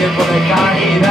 tiempo de caída.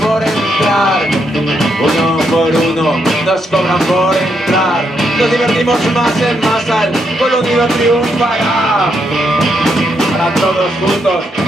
Por entrar. Uno por uno nos cobran por entrar. Nos divertimos más en masa, el pueblo unido triunfará. Para todos juntos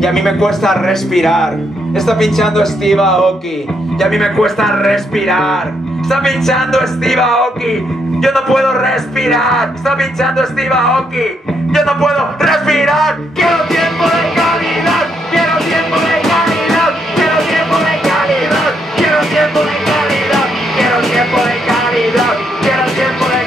Y a mí me cuesta respirar. Está pinchando Steve Aoki. Y a mí me cuesta respirar. Está pinchando Steve Aoki. Yo no puedo respirar. Está pinchando Steve Aoki. Yo no puedo respirar. Quiero tiempo de calidad. Quiero tiempo de calidad. Quiero tiempo de calidad. Quiero tiempo de calidad. Quiero tiempo de calidad. Quiero tiempo de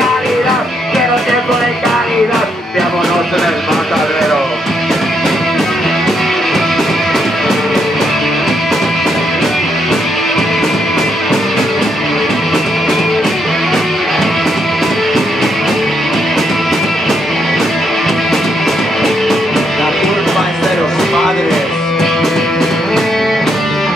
calidad. Quiero tiempo de calidad. Veámonos en el matadero.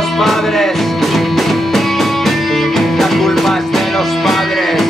Los padres. La culpa es de los padres.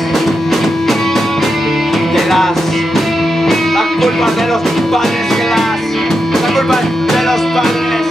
Que las. La culpa es de los padres que las. La culpa es de los padres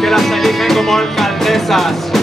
que las eligen como alcaldesas.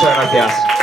Muchas gracias.